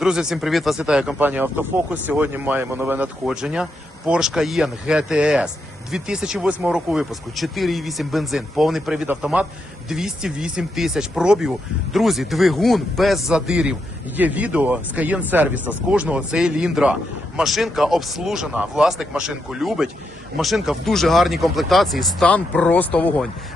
Друзі, всім привіт! Вас вітає компанія Автофокус. Сьогодні маємо нове надходження. Porsche Cayenne GTS 2008 року випуску, 4,8 бензин, повний привід автомат, 208 тисяч пробігу. Друзі, двигун без задирів. Є відео з Cayenne сервіса з кожного циліндра. Машинка обслужена, власник машинку любить. Машинка в дуже гарній комплектації, стан просто вогонь.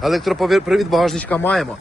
Електропривід багажничка маємо.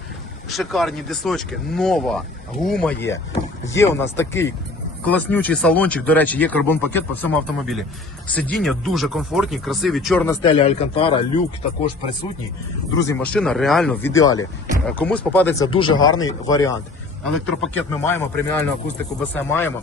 Шикарні дисочки, нова гума є. Є у нас такий класнючий салончик. До речі, є карбон-пакет по всьому автомобілі. Сидіння дуже комфортні, красиві. Чорна стеля Алькантара, люк також присутній. Друзі, машина реально в ідеалі. Е, Комусь попадеться дуже гарний варіант. Електропакет ми маємо, преміальну акустику БС маємо.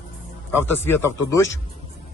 Автосвіт, автодощ.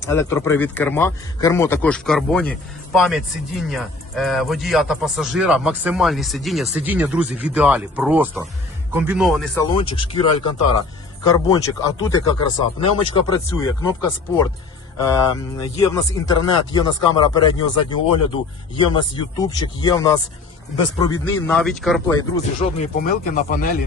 Електропривід керма, кермо також в карбоні, пам'ять сидіння е, водія та пасажира, максимальні сидіння. Сидіння, друзі, в ідеалі, просто комбінований салончик, шкіра Алькантара, карбончик. А тут яка краса. Пневмочка працює, кнопка спорт. Е, є в нас інтернет, є в нас камера переднього заднього огляду, є в нас ютубчик, є в нас безпровідний навіть CarPlay. Друзі, жодної помилки на панелі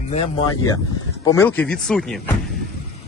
немає. Помилки відсутні.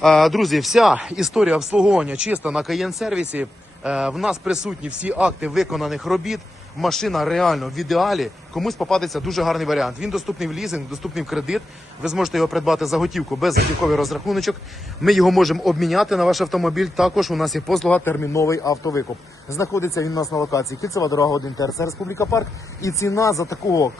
Друзі, вся історія обслуговування чисто на Cayenne сервісі. Е, В нас присутні всі акти виконаних робіт. Машина реально в ідеалі. Комусь попадеться дуже гарний варіант. Він доступний в лізинг, доступний в кредит. Ви зможете його придбати за готівку без готівковий розрахуночок. Ми його можемо обміняти на ваш автомобіль. Також у нас є послуга терміновий автовикуп. Знаходиться він у нас на локації Кільцева дорога 1 ТРЦ Республіка Парк. І ціна за такого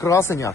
красення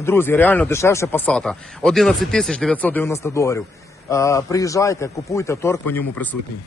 Друзі, реально дешевше пасата. 11 тисяч 990 доларів. Приїжджайте, купуйте, торг по ньому присутній.